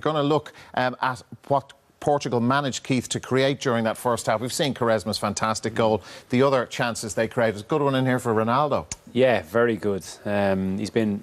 going to look um, at what Portugal managed, Keith, to create during that first half. We've seen Quaresma's fantastic goal. The other chances they created, good one in here for Ronaldo. Yeah, very good. Um, he's been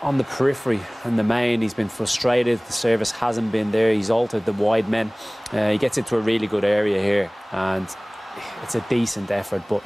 on the periphery and the main. He's been frustrated. The service hasn't been there. He's altered the wide men. Uh, he gets into a really good area here, and it's a decent effort. But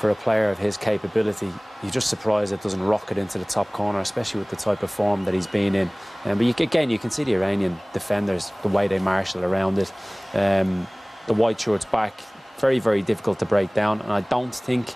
for a player of his capability, you're just surprised it doesn't rocket into the top corner, especially with the type of form that he's been in. Um, but you, again, you can see the Iranian defenders, the way they marshal around it. Um, the white shirts back, very, very difficult to break down. And I don't think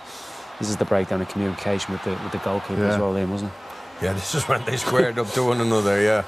this is the breakdown in communication with the, with the goalkeeper Yeah. as well, Liam, wasn't it? Yeah, this is when they squared up to one another, yeah.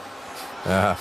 Uh,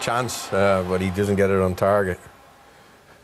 chance, uh, but he doesn't get it on target.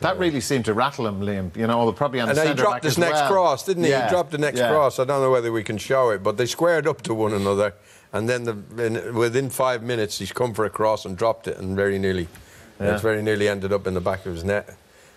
That really seemed to rattle him, Liam. You know, probably on And the then he dropped his next well. cross, didn't he? Yeah, He dropped the next yeah. cross. I don't know whether we can show it, but they squared up to one another. And then the, in, within five minutes, he's come for a cross and dropped it, and very nearly, it's very nearly ended up in the back of his net.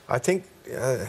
I think, uh,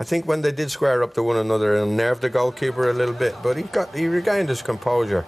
I think when they did square up to one another, it unnerved the goalkeeper a little bit, but he got he regained his composure.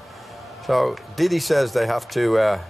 So Didi says they have to uh,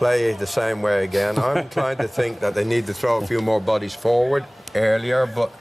play the same way again. I'm inclined to think that they need to throw a few more bodies forward earlier, but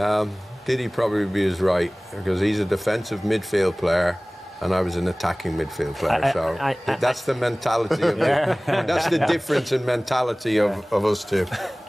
um, Didi probably be as right because he's a defensive midfield player. And I was an attacking midfield player, I- so I- I- that's the mentality of it. That's the difference in mentality of, of us two.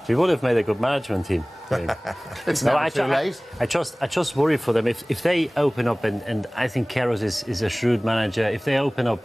We would have made a good management team. It's No, I, too I- late. I just, I just worry for them. If, if they open up, and, and I think Queiroz is, is a shrewd manager, if they open up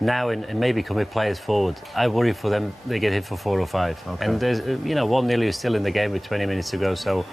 now and, and maybe commit players forward, I worry for them they get hit for four or five. And there's, uh, you know, one nearly is still in the game with 20 minutes to go. So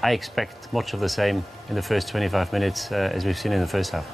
I expect much of the same in the first 25 minutes uh, as we've seen in the first half.